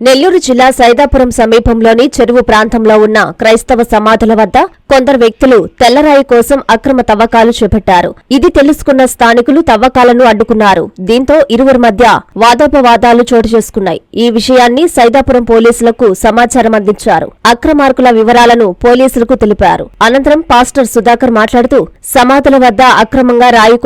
నెల్లూరు జిల్లా సైదాపురం సమీపంలోని చెరువు ప్రాంతంలో ఉన్న క్రైస్తవ సమాధుల వద్ద కొందరు వ్యక్తులు తెల్లరాయి కోసం అక్రమ తవ్వకాలు చేపట్టారు. ఇది తెలుసుకున్న స్థానికులు తవ్వకాలను అడ్డుకున్నారు. దీంతో ఇరువురి మధ్య వాదోపవాదాలు చోటు చేసుకున్నాయి. ఈ విషయాన్ని సైదాపురం పోలీసులకు సమాచారం అందించారు. అక్రమార్కుల వివరాలను పోలీసులకు తెలిపారు. అనంతరం పాస్టర్ సుధాకర్ మాట్లాడుతూ సమాధుల వద్ద అక్రమంగా రాయి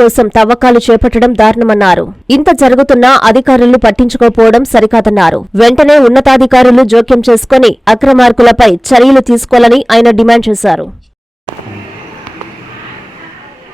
కోసం తవ్వకాలు చేపట్టడం దారుణమన్నారు. ఇంత జరుగుతున్నా అధికారులు పట్టించుకోకపోవడం సరికాదన్నారు. వెంటనే ఉన్నతాధికారులు జోక్యం చేసుకుని అక్రమార్కులపై చర్యలు తీసుకోవాలని ఆయన డిమాండ్ చేశారు.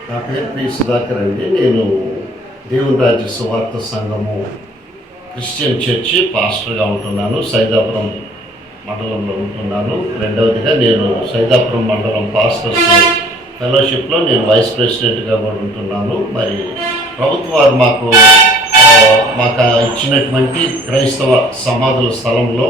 నా పేరు పి సుధాకర్ అండి. నేను దేవుని రాజ్య సువార్త సంఘము క్రిస్టియన్ చర్చి పాస్టర్గా ఉంటున్నాను. సైదాపురం మండలంలో ఉంటున్నాను. రెండవదిగా నేను సైదాపురం మండలం పాస్టర్స్ ఫెలోషిప్లో నేను వైస్ ప్రెసిడెంట్గా కూడా ఉంటున్నాను. మరి ప్రభుత్వ వారు మాకు మాకు ఇచ్చినటువంటి క్రైస్తవ సమాధుల స్థలంలో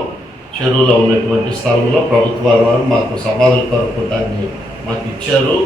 చెరువులో ఉన్నటువంటి స్థలంలో ప్రభుత్వ వారు మాకు సమాధుల కొరకు దాన్ని మాకు ఇచ్చారు.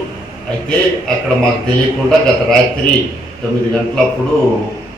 అయితే అక్కడ మాకు తెలియకుండా గత రాత్రి తొమ్మిది గంటలప్పుడు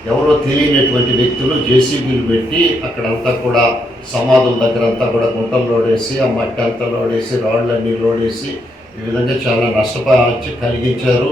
ఎవరో తెలియనటువంటి వ్యక్తులు జేసీబీలు పెట్టి అక్కడంతా కూడా సమాధుల దగ్గర అంతా కూడా గుంటలు లోడేసి ఆ మట్టి అంతా లోడేసి రాళ్ళన్నీ లోడేసి ఈ విధంగా చాలా నష్టపరిచి కలిగించారు.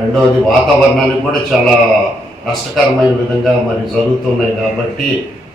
రెండవది వాతావరణానికి కూడా చాలా నష్టకరమైన విధంగా మరి జరుగుతున్నాయి కాబట్టి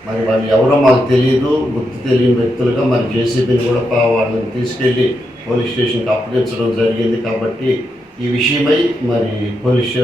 మరి వాళ్ళు ఎవరో మాకు తెలియదు గుర్తు తెలియని వ్యక్తులుగా మరి జేసీబీని కూడా వాళ్ళని తీసుకెళ్ళి పోలీస్ స్టేషన్కి అప్పగించడం జరిగింది కాబట్టి ఈ విషయమై మరి పోలీస్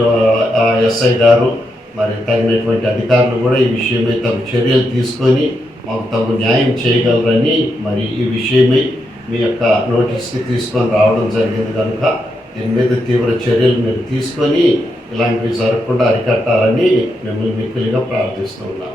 ఎస్ఐ గారు మరి తగినటువంటి అధికారులు కూడా ఈ విషయమై తగు చర్యలు తీసుకొని మాకు తగు న్యాయం చేయగలరని మరి ఈ విషయమై మీ యొక్క నోటీస్కి తీసుకొని రావడం జరిగింది కనుక దీని మీద తీవ్ర చర్యలు మీరు తీసుకొని ఇలాంటివి జరగకుండా అరికట్టాలని మిమ్మల్ని మిక్కులుగా ప్రార్థిస్తున్నాం